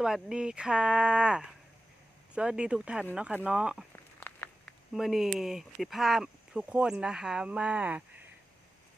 สวัสดีค่ะ สวัสดีทุกท่านเนาะค่ะเนาะเมื่อนี้สิภาพทุกคนนะคะมา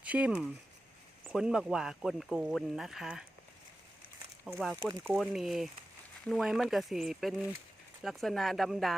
ชิมผลบักหว่ากลโกนนะคะบักหว่ากลโกนนี่หน่วยมันก็สิเป็นลักษณะด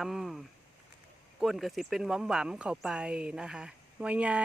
ำๆก้นก็สิเป็นหวหวๆเข้าไปนะคะหน่วยใหญ่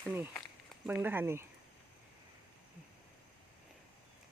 อันนี้เบิ่งนะคะนี่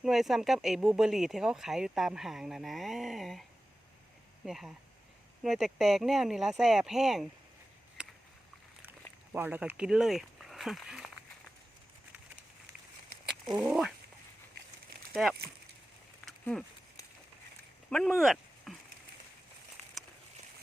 หน่วยซ้ำกับไอ้บูเบอรี่ที่เขาขายอยู่ตามห้างน่ะนะ เนี่ยค่ะ หน่วยแตกๆแนวนี่ละแซ่บแห้งวาวแล้วก็กินเลย โอ้แซ่บมันมืด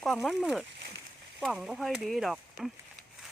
กล่องมันมืดกล่องก็ค่อยดีดอกอืม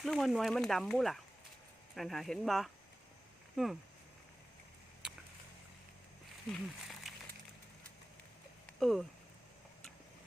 หรือว่าหน่วยมันดำบุล่ะนั่นหาเห็นบ่อืม เออ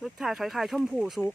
รสชาติคล้ายๆชมพูซุก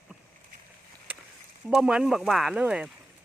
บ่เหมือนบักหวานเลย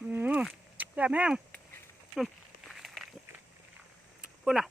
อืมแซ่บแห้งพูดน่ะ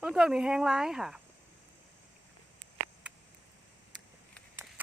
ต้นเทือกนี่แห้งร้ายค่ะ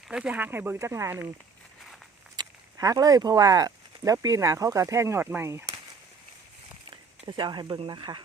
แล้วจะหักให้เบิ่งจักงานหนึ่งหักเลยเพราะว่า แล้วปีหน้าเขาก็แท่งหยอดใหม่จะจะเอาให้เบิ่งนะคะ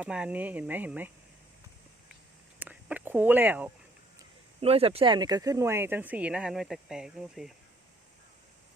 ประมาณนี้เห็นไหมเห็นไหมมันคูแล้วหน่วยแสบๆนี่ก็คือหน่วยจังสีนะคะหน่วยแตกๆจังสี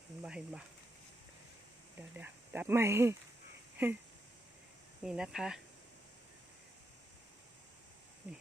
เห็นบ่เห็นบ่เดี๋ยวเดี๋ยวจับไหมนี่นะคะนี่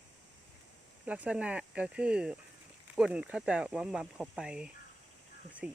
ลักษณะก็คือกลนเขาจะวับๆเข้าไปจังสี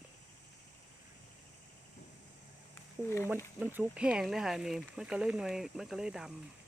อู้มันมันสุกแห้งนี่ยค่ะนี่ มันก็เลยหน่วยมันก็เลยดำ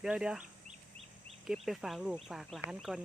เดี๋ยวเดี๋ยวเก็บไปฝากลูกฝากหลานก่อน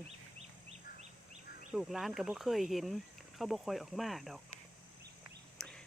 ลูกหลานก็บ่เคยเห็น เขาบ่คอยออกมาดอก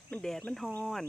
มันแดดมันฮ้อน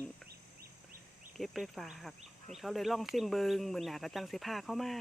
เก็บไปฝากให้เขาเลยล่องซิมเบิงเหมือนหนากระจังสิผ้าเข้ามา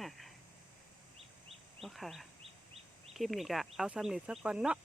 เนาะค่ะ คลิปนี้ก็เอาสำนิทซะก่อนเนาะ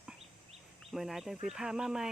เหมือนหนาจังสิผ้ามาใหม่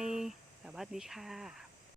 สวัสดีค่ะ